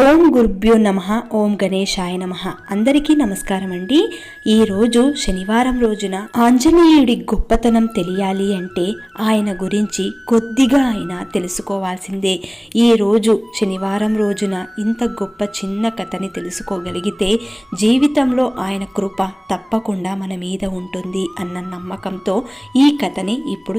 ఓం గురుభ్యో నమ ఓం గణేశాయ నమ. అందరికీ నమస్కారం అండి. ఈరోజు శనివారం రోజున ఆంజనేయుడి గొప్పతనం తెలియాలి అంటే ఆయన గురించి కొద్దిగా అయినా తెలుసుకోవాల్సిందే. ఈ రోజు శనివారం రోజున ఇంత గొప్ప చిన్న కథని తెలుసుకోగలిగితే జీవితంలో ఆయన కృప తప్పకుండా మన మీద ఉంటుంది అన్న నమ్మకంతో ఈ కథని ఇప్పుడు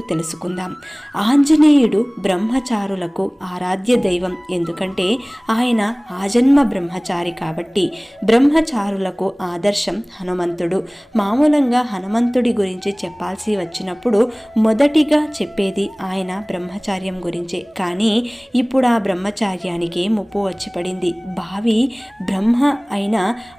తెలుసుకుందాం. ఆంజనేయుడు బ్రహ్మచారులకు ఆరాధ్య దైవం. ఎందుకంటే ఆయన ఆజన్మ బ్రహ్మచారి కాబట్టి బ్రహ్మచారులకు ఆదర్శం హనుమంతుడు. మామూలంగా హనుమంతుడి గురించి చెప్పాల్సి వచ్చినప్పుడు మొదటిగా చెప్పేది ఆయన బ్రహ్మచార్యం గురించే. కానీ ఇప్పుడు ఆ బ్రహ్మచార్యానికి ముప్పు వచ్చి పడింది. భావి బ్రహ్మ అయిన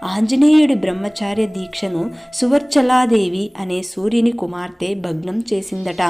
ఆంజనేయుడి బ్రహ్మచార్య దీక్షను సువర్చలాదేవి అనే సూర్యుని కుమార్తె భగ్నం చేసిందట.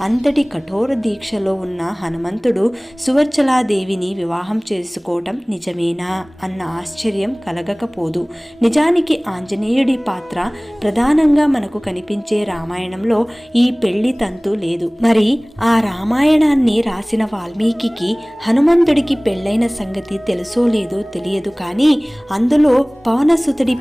అంతటి కఠోర దీక్షలో ఉన్న హనుమంతుడు సువర్చలాదేవిని వివాహం చేసుకోవటం నిజమేనా అన్న ఆశ్చర్యం కలగకపోదు. నిజానికి ఆంజనేయుడి పాత్ర ప్రధానంగా మనకు కనిపించే రామాయణంలో ఈ పెళ్ళి తంతు లేదు. మరి ఆ రామాయణాన్ని రాసిన వాల్మీకి హనుమంతుడికి పెళ్ళైన సంగతి తెలుసో లేదో తెలియదు కానీ అందులో పవనసుతుడి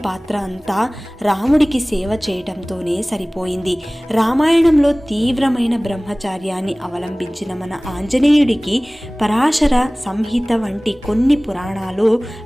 పాత్ర అంతా రాముడికి సేవ చేయటంతోనే సరిపోయింది. రామాయణంలో తీవ్రమైన బ్రహ్మచార్యాన్ని అవలంబించిన మన ఆంజనేయుడికి పరాశర సంహిత వంటి కొన్ని పురాణాలు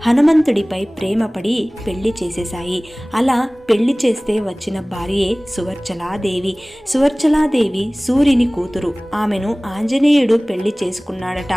హనుమంతుడిపై ప్రేమపడి పెళ్ళి చేసేశాయి. అలా పెళ్ళి చేస్తే వచ్చిన భార్యే సువర్చలాదేవి. సువర్చలాదేవి సూర్యుని కూతురు. ఆమెను ఆంజనేయుడు పెళ్ళి చేసుకున్నాడట.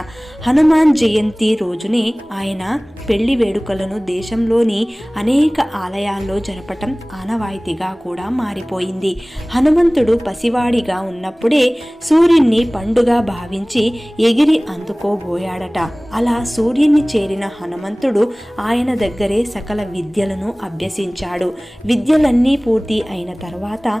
హనుమాన్ జయంతి రోజునే ఆయన పెళ్ళి వేడుకలను దేశంలోని అనేక ఆలయాల్లో జరపటం ఆనవాయితీగా కూడా మారిపోయింది. హనుమంతుడు పసివాడిగా ఉన్నప్పుడే సూర్యున్ని పండుగ భావించి ఎగిరి అందుకోబోయాడట. అలా సూర్యుని చేరిన హనుమంతుడు ఆయన దగ్గరే సకల విద్యలను అభ్యసించాడు. విద్యలన్నీ పూర్తి అయిన తర్వాత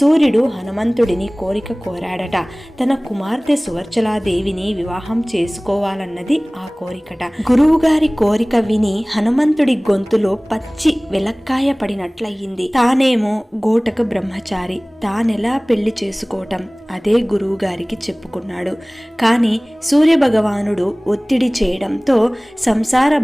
సూర్యుడు హనుమంతుడిని కోరిక కోరాడట. తన కుమార్తె సువర్చలాదేవిని వివాహం చేసుకోవాలన్నది ఆ కోరికట. గురువుగారి కోరిక విని హనుమంతుడి గొంతులో పచ్చి వెలక్కాయ పడినట్లయింది. తానేమో గోటక బ్రహ్మచారి తానెలా పెళ్ళి చేసుకోవటం అదే గురువు గారికి చెప్పుకున్నాడు. కానీ సూర్య భగవానుడు ఒత్తిడి చేయడంతో సంసార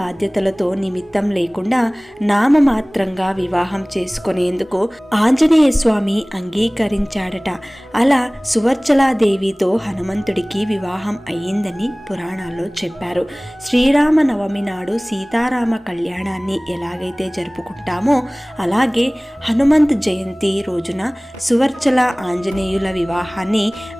బాధ్యతలతో నిమిత్తం లేకుండా నామమాత్రంగా వివాహం చేసుకునేందుకు ఆంజనేయ స్వామి అంగీకరించాడట. అలా సువర్చలాదేవితో హనుమంతుడికి వివాహం అయ్యిందని పురాణాల్లో చెప్పారు. శ్రీరామ నవమి నాడు సీతారామ కళ్యాణాన్ని ఎలాగైతే జరుపుకుంటామో అలాగే హనుమంత్ జయంతి రోజున సువర్చల ఆంజనేయుల వివాహాన్ని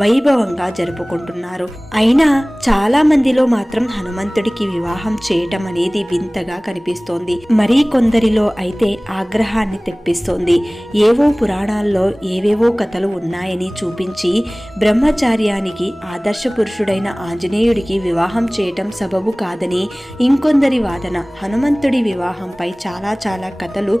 వైభవంగా జరుపుకుంటున్నారు. అయినా చాలామందిలో మాత్రం హనుమంతుడికి వివాహం చేయటం అనేది వింతగా కనిపిస్తోంది? మరీ కొందరిలో అయితే ఆగ్రహాన్ని తెప్పిస్తోంది. ఏవో పురాణాల్లో ఏవేవో కథలు ఉన్నాయని చూపించి బ్రహ్మచార్యానికి ఆదర్శ పురుషుడైన ఆంజనేయుడికి వివాహం చేయటం సబబు కాదని ఇంకొందరి వాదన హనుమంతుడి వివాహంపై చాలా చాలా కథలు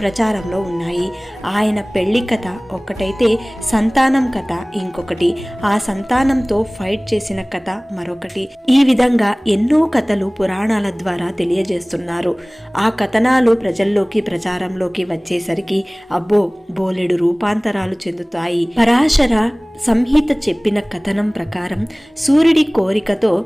ప్రచారంలో ఉన్నాయి. ఆయన పెళ్ళి కథ ఒకటైతే సంతానం కథ ఇంకొకటి. ఆ సంతానంతో ఫైట్ చేసిన కథ మరొకటి. ఈ విధంగా ఎన్నో కథలు పురాణాల ద్వారా తెలియజేస్తున్నారు. ఆ కథనాలు ప్రజల్లోకి ప్రచారంలోకి వచ్చేసరికి అబ్బో బోలెడు రూపాంతరాలు చెందుతాయి. పరాశర సంహిత చెప్పిన కథనం ప్రకారం సూర్యుడి కోరికతో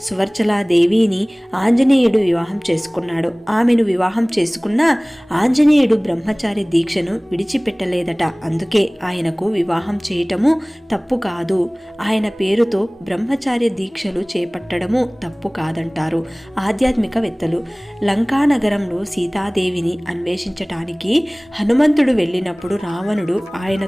సువర్చలాదేవిని ఆంజనేయుడు వివాహం చేసుకున్నాడు. ఆమెను వివాహం చేసుకున్న ఆంజనేయుడు బ్రహ్మచారి దీక్షను విడిచిపెట్టలేదట. అందుకే ఆయనకు వివాహం చేయటము తప్పు కాదు. ఆయన పేరుతో బ్రహ్మచార్య దీక్షలు చేపట్టడము తప్పు కాదంటారు ఆధ్యాత్మికవేత్తలు. లంకానగరంలో సీతాదేవిని అన్వేషించటానికి హనుమంతుడు వెళ్ళినప్పుడు రావణుడు ఆయన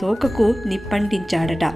తోకకు నిప్పంటించాడట.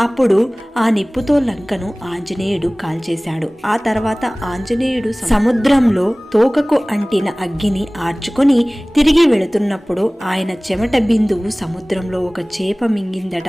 అప్పుడు ఆ నిప్పుతో లంకను ఆంజనేయుడు కాల్చేశాడు. ఆ తర్వాత ఆంజనేయుడు సముద్రంలో తోకకు అంటిన అగ్గిని ఆర్చుకొని తిరిగి వెళుతున్నప్పుడు ఆయన చెమట బిందువు సముద్రంలో ఒక చేప మింగిందట.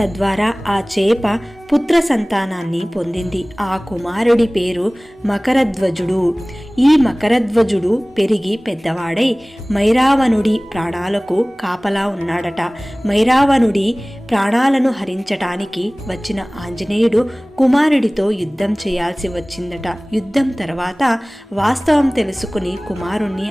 తద్వారా ఆ చేప పుత్ర సంతానాన్ని పొందింది. ఆ కుమారుడి పేరు మకరధ్వజుడు. ఈ మకరధ్వజుడు పెరిగి పెద్దవాడై మైరావణుడి ప్రాణాలకు కాపలా ఉన్నాడట. మైరావణుడి ప్రాణాలను హరించటానికి వచ్చిన ఆంజనేయుడు కుమారుడితో యుద్ధం చేయాల్సి వచ్చిందట. యుద్ధం తర్వాత వాస్తవం తెలుసుకుని కుమారుణ్ణి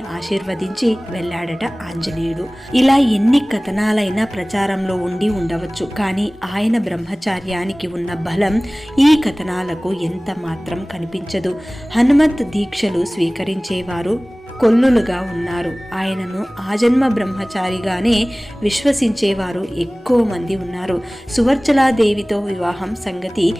ఆశీర్వదించి వెళ్ళాడట ఆంజనేయుడు. ఇలా ఎన్ని కథనాలైనా ప్రచారంలో ఉండి ఉండవచ్చు. కానీ ఆయన బ్రహ్మచార్యానికి ఉన్న బలం ఈ కథనాలకు ఎంత మాత్రం కనిపించదు. హనుమత్ దీక్షలు స్వీకరించేవారు కొల్లులుగా ఉన్నారు. ఆయనను ఆజన్మ బ్రహ్మచారిగానే విశ్వసించేవారు ఎక్కువ మంది ఉన్నారు. సువర్చలాదేవితో వివాహం సంగతి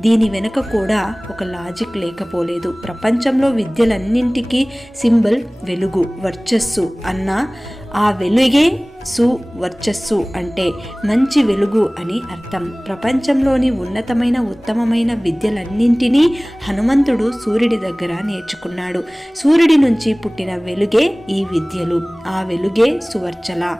దీని వెనుక కూడా ఒక లాజిక్ లేకపోలేదు. ప్రపంచంలో విద్యలన్నింటికీ సింబల్ వెలుగు వర్చస్సు అన్న ఆ వెలుగే సు వర్చస్సు అంటే మంచి వెలుగు అని అర్థం. ప్రపంచంలోని ఉన్నతమైన ఉత్తమమైన విద్యలన్నింటినీ హనుమంతుడు సూర్యుడి దగ్గర నేర్చుకున్నాడు. సూర్యుడి నుంచి పుట్టిన వెలుగే ఈ విద్యలు. ఆ వెలుగే సువర్చల.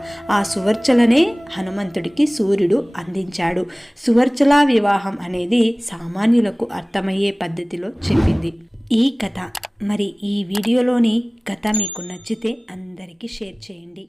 ఆ సువర్చలనే హనుమంతుడికి సూర్యుడు అందించాడు. సువర్చల వివాహం అనేది సామాన్యులకు అర్థమయ్యే పద్ధతిలో చెప్పింది. ఈ కథ. మరి ఈ వీడియోలోని కథ మీకు నచ్చితే అందరికీ షేర్ చేయండి.